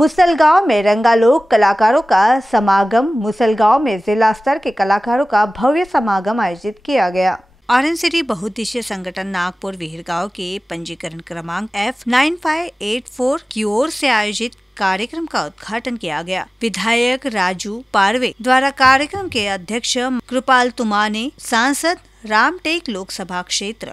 मुसलगांव में रंगालोक कलाकारों का समागम, मुसलगांव में जिला स्तर के कलाकारों का भव्य समागम आयोजित किया गया। आर एन सिटी बहुद्देशीय संगठन नागपुर, विहिरगांव के पंजीकरण क्रमांक F nine five eight four की ओर से आयोजित कार्यक्रम का उद्घाटन किया गया। विधायक राजू पारवे द्वारा कार्यक्रम के अध्यक्ष कृपाल तुमाने, सांसद रामटेक लोकसभा क्षेत्र,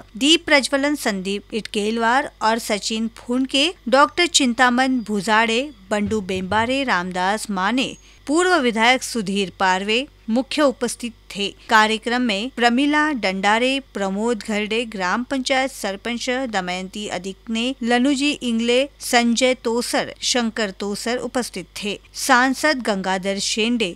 दीप प्रज्वलन, संदीप इटकेलवार और सचिन फूनके, डॉक्टर चिंतामन भुजाड़े, बंडू बेम्बारे रामदास माने, पूर्व विधायक सुधीर पारवे मुख्य उपस्थित थे। कार्यक्रम में प्रमिला डंडारे, प्रमोद घरडे, ग्राम पंचायत सरपंच दमयंती अधिकने, लनुजी इंगले, संजय तोसर, शंकर तोसर उपस्थित थे। सांसद गंगाधर शेंडे,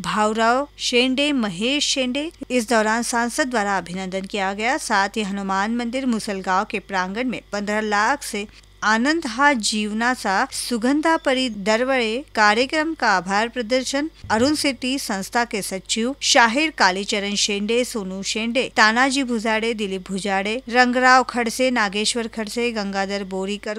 भावराव शेंडे, महेश शेंडे, इस दौरान सांसद द्वारा अभिनंदन किया गया। साथ ही हनुमान मंदिर मुसलगांव के प्रांगण में पंद्रह लाख से आनंद हा जीवनाचा सुगंधा परी दरवळे कार्यक्रम का आभार प्रदर्शन? अरुण सेठी संस्था के सचिव, शाहिर कालीचरण शेंडे, सोनू शेंडे, तानाजी भुजाड़े, दिलीप भुजाड़े, रंगराव खड़से, नागेश्वर खड़से, गंगाधर बोरीकर,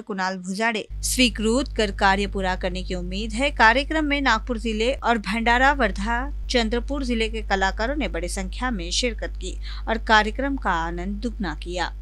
कुणाल भुजाड़े। स्वीकृत कर कार्य पूरा करने की उम्मीद है। कार्यक्रम में नागपुर ज़िले और भंडारा, वर्धा, चंद्रपुर ज़िले के कलाकारों ने बड़ी संख्या में शिरकत की और कार्यक्रम का आनंद दुगना किया।